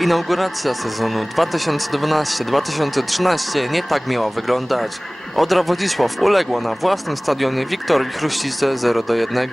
inauguracja sezonu 2012-2013 nie tak miała wyglądać. Odra Wodzisław uległa na własnym stadionie Wiktorii Chruścice 0 do 1.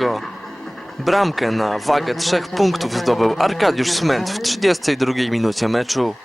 Bramkę na wagę trzech punktów zdobył Arkadiusz Sment w 32 minucie meczu.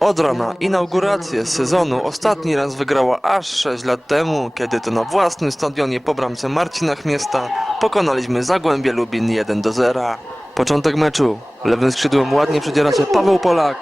Odra na inaugurację sezonu ostatni raz wygrała aż 6 lat temu, kiedy to na własnym stadionie po bramce Marcina Chmiesta pokonaliśmy Zagłębie Lubin 1 do 0. Początek meczu. Lewym skrzydłem ładnie przedziera się Paweł Polak.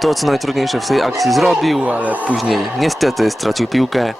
To co najtrudniejsze w tej akcji zrobił, ale później niestety stracił piłkę.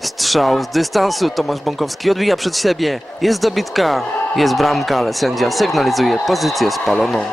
Strzał z dystansu. Tomasz Bąkowski odbija przed siebie. Jest dobitka. Jest bramka, ale sędzia sygnalizuje pozycję spaloną.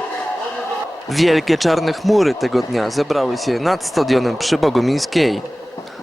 Wielkie czarne chmury tego dnia zebrały się nad stadionem przy Bogumińskiej.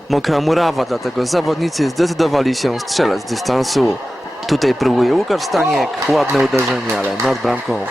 Mokra murawa, dlatego zawodnicy zdecydowali się strzelać z dystansu. Tutaj próbuje Łukasz Staniek, ładne uderzenie, ale nad bramką.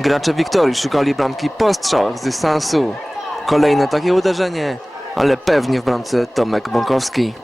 Gracze Wiktorii szukali bramki po strzałach z dystansu. Kolejne takie uderzenie, ale pewnie w bramce Tomek Bąkowski.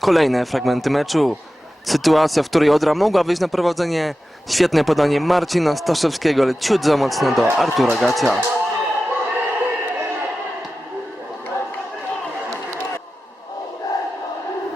Kolejne fragmenty meczu. Sytuacja, w której Odra mogła wyjść na prowadzenie. Świetne podanie Marcina Staszewskiego, ale ciut za mocne do Artura Gacia.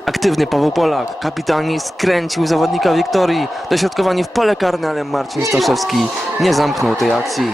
Aktywny Paweł Polak, kapitalnie skręcił zawodnika Wiktorii. Dośrodkowanie w pole karne, ale Marcin Staszewski nie zamknął tej akcji.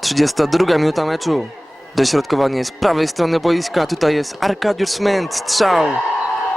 32 minuta meczu. Dośrodkowanie z prawej strony boiska. Tutaj jest Arkadiusz Sment, strzał.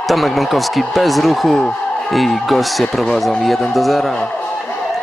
Tomek Bankowski bez ruchu i goście prowadzą 1 do 0.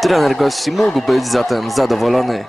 Trener gości mógł być zatem zadowolony.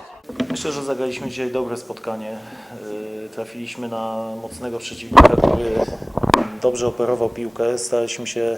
Myślę, że zagraliśmy dzisiaj dobre spotkanie. Yy, Trafiliśmy na mocnego przeciwnika, który dobrze operował piłkę. Staraliśmy się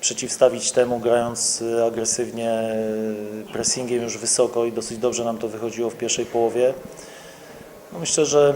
przeciwstawić temu, grając y, agresywnie, y, pressingiem już wysoko i dosyć dobrze nam to wychodziło w pierwszej połowie. No myślę, że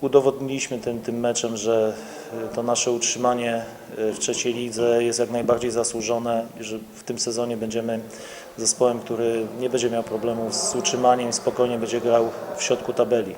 udowodniliśmy tym, tym meczem, że y, to nasze utrzymanie w trzeciej lidze jest jak najbardziej zasłużone i że w tym sezonie będziemy zespołem, który nie będzie miał problemów z utrzymaniem spokojnie będzie grał w środku tabeli.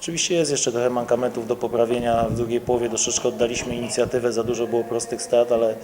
Oczywiście jest jeszcze trochę mankamentów do poprawienia. W drugiej połowie troszeczkę oddaliśmy inicjatywę, za dużo było prostych strat, ale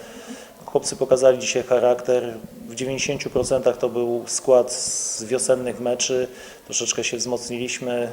chłopcy pokazali dzisiaj charakter. W 90% to był skład z wiosennych meczy. Troszeczkę się wzmocniliśmy.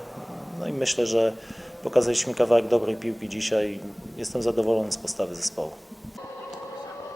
No i myślę, że pokazaliśmy kawałek dobrej piłki dzisiaj. Jestem zadowolony z postawy zespołu.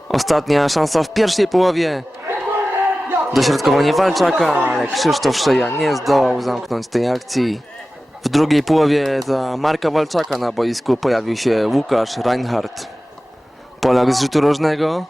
Ostatnia szansa w pierwszej połowie. Dośrodkowanie Walczaka, ale Krzysztof Szeja nie zdołał zamknąć tej akcji. W drugiej połowie za Marka Walczaka na boisku pojawił się Łukasz Reinhardt. Polak z rzutu rożnego.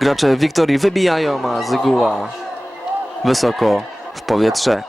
Gracze Wiktorii wybijają, a Zyguła wysoko w powietrze.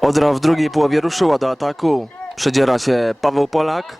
Odra w drugiej połowie ruszyła do ataku. Przedziera się Paweł Polak.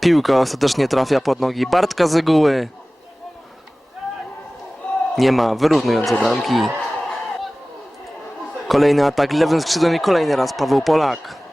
Piłka ostatecznie trafia pod nogi Bartka Zyguły. Nie ma wyrównującej bramki. Kolejny atak lewym skrzydłem i kolejny raz Paweł Polak.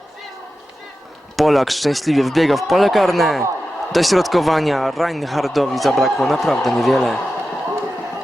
Polak szczęśliwie wbiega w pole karne. Dośrodkowania Reinhardowi zabrakło naprawdę niewiele.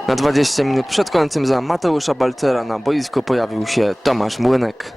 Na 20 minut przed końcem za Mateusza Balcera na boisku pojawił się Tomasz Młynek.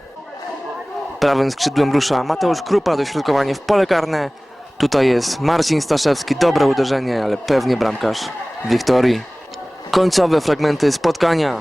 Prawym skrzydłem rusza Mateusz Krupa, dośrodkowanie w pole karne. Tutaj jest Marcin Staszewski, dobre uderzenie, ale pewnie bramkarz Wiktorii. Końcowe fragmenty spotkania.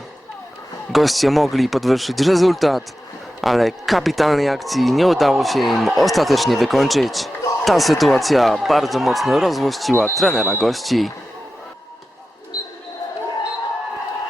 Goście mogli podwyższyć rezultat, ale kapitalnej akcji nie udało się im ostatecznie wykończyć. Ta sytuacja bardzo mocno rozłościła trenera gości.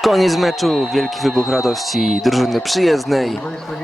Koniec meczu, wielki wybuch radości drużyny przyjezdnej,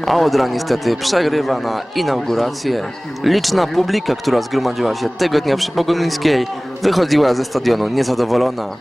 Odra niestety przegrywa na inaugurację. Liczna publika, która zgromadziła się tego dnia przy Pogomińskiej, wychodziła ze stadionu niezadowolona.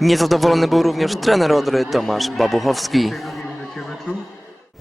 Niezadowolony był również trener Odry Tomasz Babuchowski.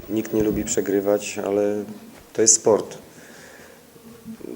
Nikt nie lubi przegrywać, ale to jest sport.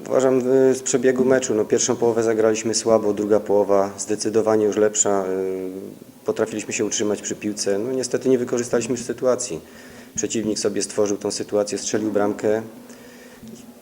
Uważam y, z przebiegu meczu, no pierwszą połowę zagraliśmy słabo, druga połowa zdecydowanie już lepsza. y, Potrafiliśmy się utrzymać przy piłce. No niestety nie wykorzystaliśmy sytuacji. Przeciwnik sobie stworzył tą sytuację, strzelił bramkę.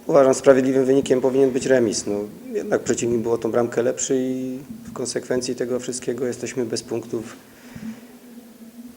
Uważam sprawiedliwym wynikiem powinien być remis. No, jednak przeciwnik był o tą bramkę lepszy i w konsekwencji tego wszystkiego jesteśmy bez punktów.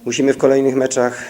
Musimy w kolejnych meczach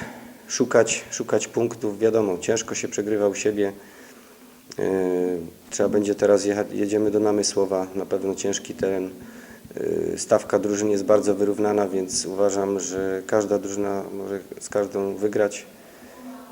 szukać, szukać punktów. Wiadomo, ciężko się przegrywa u siebie. Yy, Trzeba będzie teraz jechać, jedziemy do Namysłowa, na pewno ciężki teren. Yy, Stawka drużyn jest bardzo wyrównana, więc uważam, że każda drużyna może z każdą wygrać.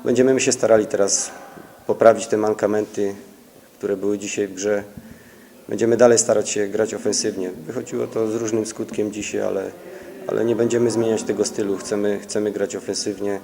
Będziemy się starali teraz poprawić te mankamenty, które były dzisiaj w grze. Będziemy dalej starać się grać ofensywnie. Wychodziło to z różnym skutkiem dzisiaj, ale, ale nie będziemy zmieniać tego stylu. Chcemy, chcemy grać ofensywnie.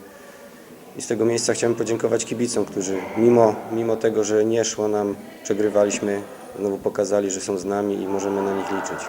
I z tego miejsca chciałem podziękować kibicom, którzy mimo, mimo tego, że nie szło nam, przegrywaliśmy, znowu pokazali, że są z nami i możemy na nich liczyć.